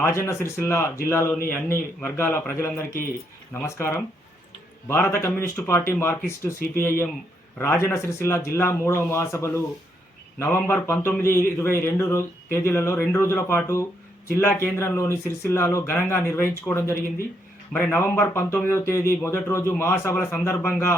రాజన్న సిరిసిల్ల జిల్లాలోని అన్ని వర్గాల ప్రజలందరికీ నమస్కారం. భారత communist party Marxist CPIM Rajanna Sircilla జిల్లా మూడవ మహాసభలు నవంబర్ పంతొమ్మిది ఇరవై రెండు తేదీలలో రెండు రోజుల పాటు జిల్లా కేంద్రంలోని సిరిసిల్లాలో ఘనంగా నిర్వహించుకోవడం జరిగింది. మరి నవంబర్ పంతొమ్మిదవ తేదీ మొదటి రోజు మహాసభల సందర్భంగా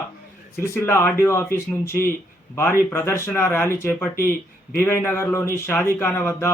సిరిసిల్ల ఆర్డీఓ ఆఫీస్ నుంచి భారీ ప్రదర్శన ర్యాలీ చేపట్టి బీవై నగర్లోని షాదీఖానా వద్ద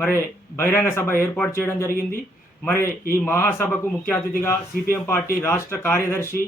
మరి బహిరంగ సభ ఏర్పాటు చేయడం జరిగింది. మరి ఈ మహాసభకు ముఖ్య అతిథిగా సిపిఎం పార్టీ రాష్ట్ర కార్యదర్శి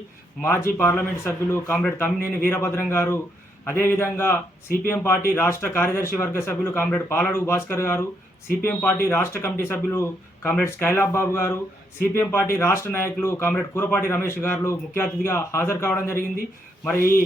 మాజీ పార్లమెంట్ సభ్యులు కామ్రేడ్ తమ్మినేని వీరభద్రం గారు అదేవిధంగా సిపిఎం పార్టీ రాష్ట్ర కార్యదర్శి వర్గ సభ్యులు comrade Paladu Bhaskar garu CPM party రాష్ట్ర కమిటీ సభ్యులు comrade Skylab Babu garu CPM party రాష్ట్ర నాయకులు కామ్రేడ్ కూరపాటి రమేష్ గారు ముఖ్య అతిథిగా హాజరు కావడం జరిగింది. మరి ఈ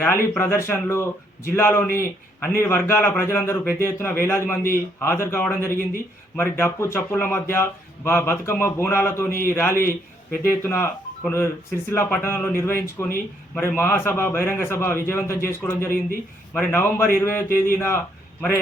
ర్యాలీ ప్రదర్శనలో జిల్లాలోని అన్ని వర్గాల ప్రజలందరూ పెద్ద ఎత్తున వేలాది మంది హాజరు కావడం జరిగింది. మరి డప్పు చప్పుల మధ్య బ బతుకమ్మ బోనాలతోని ఈ ర్యాలీ పెద్ద ఎత్తున కొన్ని సిరిసిల్ల పట్టణంలో నిర్వహించుకొని మరి మహాసభ బహిరంగ సభ విజయవంతం చేసుకోవడం జరిగింది. మరి నవంబర్ ఇరవై తేదీన మరి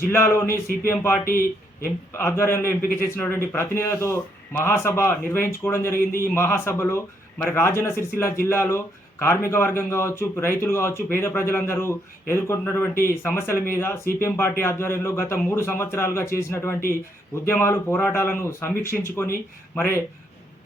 జిల్లాలోని సిపిఎం పార్టీ ఎం ఆధ్వర్యంలో ఎంపిక చేసినటువంటి ప్రతినిధులతో మహాసభ నిర్వహించుకోవడం జరిగింది. ఈ మహాసభలో మరి రాజన్న సిరిసిల్ల జిల్లాలో కార్మిక వర్గం కావచ్చు రైతులు కావచ్చు పేద ప్రజలందరూ ఎదుర్కొంటున్నటువంటి సమస్యల మీద సిపిఎం పార్టీ ఆధ్వర్యంలో గత మూడు సంవత్సరాలుగా చేసినటువంటి ఉద్యమాలు పోరాటాలను సమీక్షించుకొని మరి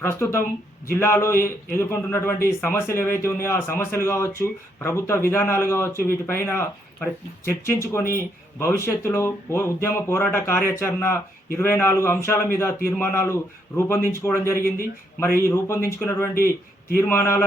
ప్రస్తుతం జిల్లాలో ఎ- ఎదుర్కొంటున్నటువంటి సమస్యలు ఏవైతే ఉన్నాయో ఆ సమస్యలు కావచ్చు ప్రభుత్వ విధానాలు కావచ్చు వీటిపైన మరి చర్చించుకొని భవిష్యత్తులో పో ఉద్యమ పోరాట కార్యాచరణ ఇరవై నాలుగు అంశాల మీద తీర్మానాలు రూపొందించుకోవడం జరిగింది. మరి ఈ రూపొందించుకున్నటువంటి తీర్మానాల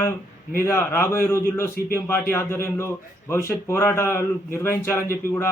మీద రాబోయే రోజుల్లో సిపిఎం పార్టీ ఆధ్వర్యంలో భవిష్యత్ పోరాటాలు నిర్వహించాలని చెప్పి కూడా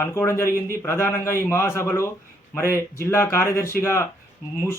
అనుకోవడం జరిగింది. ప్రధానంగా ఈ మహాసభలో మరి జిల్లా కార్యదర్శిగా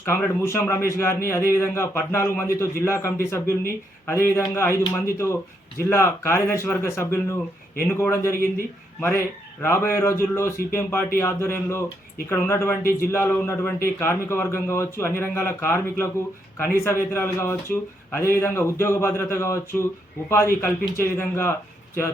కామ్రేడ్ మూషం రమేష్ గారిని అదేవిధంగా పద్నాలుగు మందితో జిల్లా కమిటీ సభ్యుల్ని అదేవిధంగా ఐదు మందితో జిల్లా కార్యదర్శి వర్గ సభ్యులను ఎన్నుకోవడం జరిగింది. మరి రాబోయే రోజుల్లో సిపిఎం పార్టీ ఆధ్వర్యంలో ఇక్కడ ఉన్నటువంటి జిల్లాలో ఉన్నటువంటి కార్మిక వర్గం కావచ్చు అన్ని రంగాల కార్మికులకు కనీస వేతనాలు కావచ్చు అదేవిధంగా ఉద్యోగ భద్రత కావచ్చు ఉపాధి కల్పించే విధంగా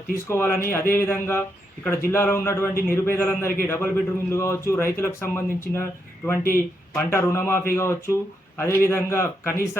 తీసుకోవాలని అదేవిధంగా ఇక్కడ జిల్లాలో ఉన్నటువంటి నిరుపేదలందరికీ డబుల్ బెడ్రూమ్ ఇల్లు కావచ్చు రైతులకు సంబంధించినటువంటి పంట రుణమాఫీ కావచ్చు అదేవిధంగా కనీస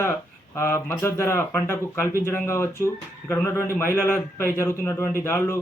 మద్దతు ధర పంటకు కల్పించడం కావచ్చు ఇక్కడ ఉన్నటువంటి మహిళలపై జరుగుతున్నటువంటి దాడులు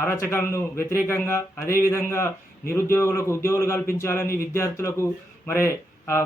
అరాచకాలను వ్యతిరేకంగా అదేవిధంగా నిరుద్యోగులకు ఉద్యోగాలు కల్పించాలని విద్యార్థులకు మరి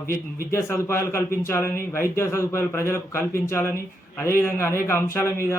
వి- విద్యా సదుపాయాలు కల్పించాలని వైద్య సదుపాయాలు ప్రజలకు కల్పించాలని అదేవిధంగా అనేక అంశాల మీద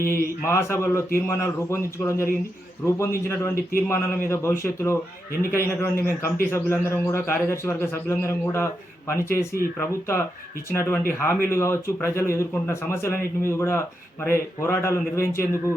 ఈ మహాసభల్లో తీర్మానాలు రూపొందించుకోవడం జరిగింది. రూపొందించినటువంటి తీర్మానాల మీద భవిష్యత్తులో ఎన్నికైనటువంటి మేము కమిటీ సభ్యులందరం కూడా కార్యదర్శి వర్గ సభ్యులందరం కూడా పనిచేసి ప్రభుత్వ ఇచ్చినటువంటి హామీలు కావచ్చు ప్రజలు ఎదుర్కొంటున్న సమస్యలన్నింటి మీద కూడా మరి పోరాటాలు నిర్వహించేందుకు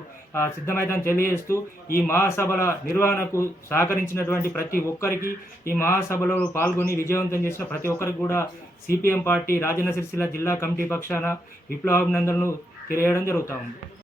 సిద్ధమైతే తెలియజేస్తూ ఈ మహాసభల నిర్వహణకు సహకరించినటువంటి ప్రతి ఒక్కరికి ఈ మహాసభలో పాల్గొని విజయవంతం చేసిన ప్రతి ఒక్కరికి కూడా సిపిఎం పార్టీ రాజన్న సిరిసిల్ల జిల్లా కమిటీ పక్షాన విప్లవాభినందనలు తెలియడం జరుగుతూ ఉంది.